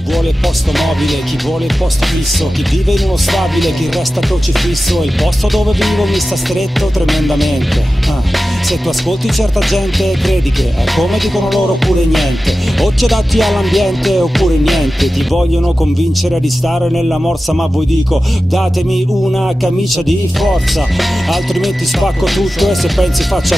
vuole il posto mobile, chi vuole il posto fisso, chi vive in uno stabile, chi resta crocifisso. Il posto dove vivo mi sta stretto tremendamente. Ah, se tu ascolti certa gente, credi che è come dicono loro oppure niente. O ci adatti all'ambiente oppure niente. Ti vogliono convincere a ristare nella morsa, ma voi dico datemi una camicia di forza, altrimenti spacco tutto e se pensi faccia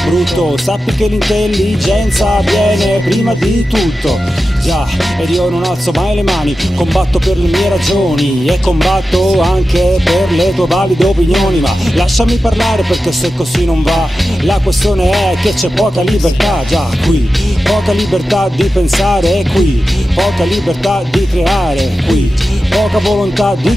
brutto, sappi che l'intelligenza viene prima di tutto. Già, ed io non alzo mai le mani, combatto per le mie ragioni e combatto anche per le tue valide opinioni, ma lasciami parlare perché se così non va, la questione è che c'è poca libertà già qui, poca libertà di pensare qui, poca libertà di creare qui, poca volontà di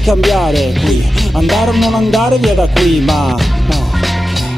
cambiare qui, andare o non andare via da qui, ma no.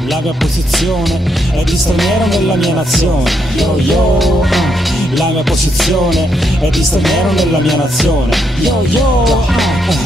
La mia posizione è di straniero nella mia nazione, yo yo. ah. La mia posizione è di straniero nella mia nazione, yo yo. ah.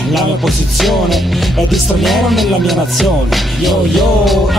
La mia posizione è di straniero nella mia nazione, yo yo.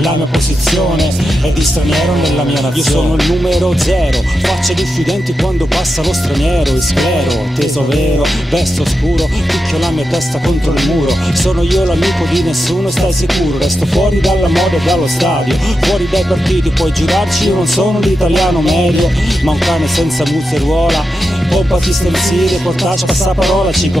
La mia posizione è di straniero nella mia nazione. Io sono il numero zero, faccia diffidenti quando passa lo straniero, e sclero, teso vero, vesto scuro, picchio la mia testa contro il muro. Sono io l'amico di nessuno, stai sicuro, resto fuori dalla moda e dallo stadio, fuori dai partiti, puoi girarci, io non sono l'italiano medio, ma un cane senza museruola. Pompati stensile, portaci passaparola, cico.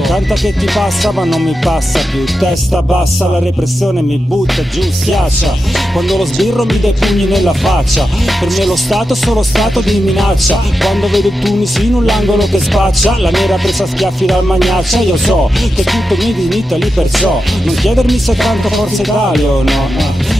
Canta che ti passa ma non mi passa più. Testa bassa, la repressione mi butta giù, schiaccia. Quando lo sbirro mi dai pugni nella faccia. Per me lo Stato è solo stato di minaccia. Quando vedo Tunisi in un angolo che spaccia La nera presa a schiaffi dal magnaccia. Io so che tutto mi dignita lì perciò Non chiedermi se canto Forza Italia o no.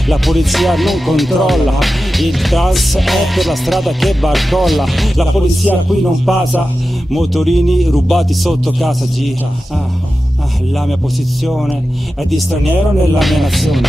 La polizia non controlla Il trans è per la strada che barcolla La polizia qui non passa Motorini rubati sotto casa G. Ah, ah, La mia posizione è di straniero nella mia nazione.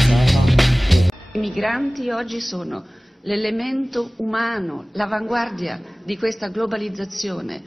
I migranti oggi sono l'elemento umano, l'avanguardia di questa globalizzazione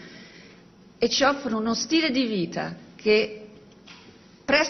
e ci offrono uno stile di vita che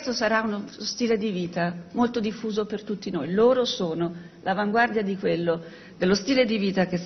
presto sarà uno stile di vita molto diffuso per tutti noi. Loro sono l'avanguardia di quello, dello stile di vita che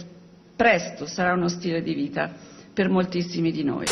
presto sarà uno stile di vita per moltissimi di noi.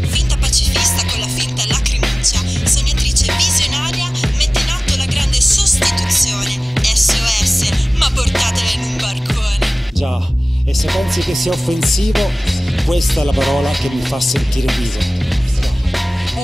Finta pacifista con la finta lacrimuccia, sognatrice visionaria, mette in atto la grande sostituzione. SOS, ma portatela in un barcone. Già, se pensi che sia offensivo, questa è la parola che mi fa sentire vivo.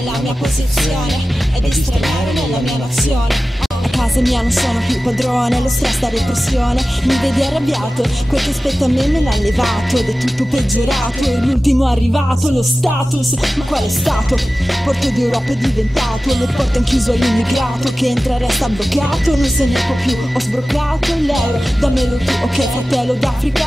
E la mia posizione è di straniero nella mia nazione. A casa mia non sono più padrone, lo stress da repressione. Mi vedi arrabbiato, quel che aspetta a me me l'ha levato Ed è tutto peggiorato, è l'ultimo arrivato, lo status Ma quale stato? Porto d'Europa è diventato, le porte han chiuso all'immigrato Che entra e resta bloccato, non se ne può più Ho sbroccato l'euro, dammelo tu, ok fratello d'Africa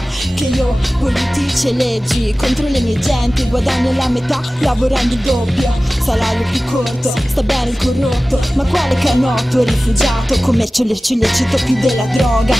Che io politici e leggi contro le mie genti Guadagno la metà lavorando il doppio, salario più corto Sta bene il corrotto, ma quale canotto? È rifugiato Commercio illecito più della droga.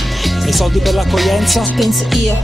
E i soldi per l'accoglienza? Ci penso io,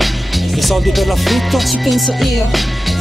E i soldi per l'affitto? ci penso io.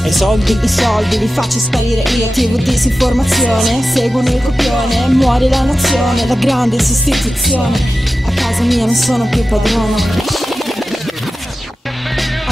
E i soldi? I soldi li faccio sparire io. TV disinformazione Seguono il copione Muore la nazione La grande sostituzione. A casa mia non sono più padrone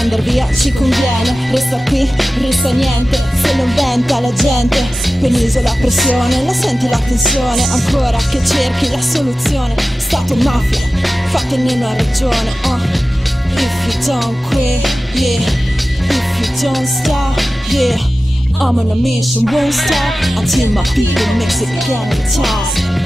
Andar via ci conviene, resta qui, resta niente, se non venta la gente, penisola pressione, la senti la tensione, ancora che cerchi la soluzione, Stato mafia, fatene una ragione, uh. If you don't quit, yeah, if you don't stop, yeah, I'm on a mission, won't stop, until my people makes it again the top.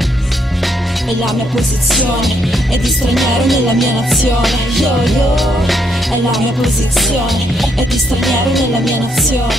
E la mia posizione è di straniero nella mia nazione. Yo yo E la mia posizione è di straniero nella mia nazione.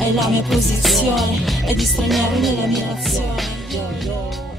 E la mia posizione è di straniero nella mia nazione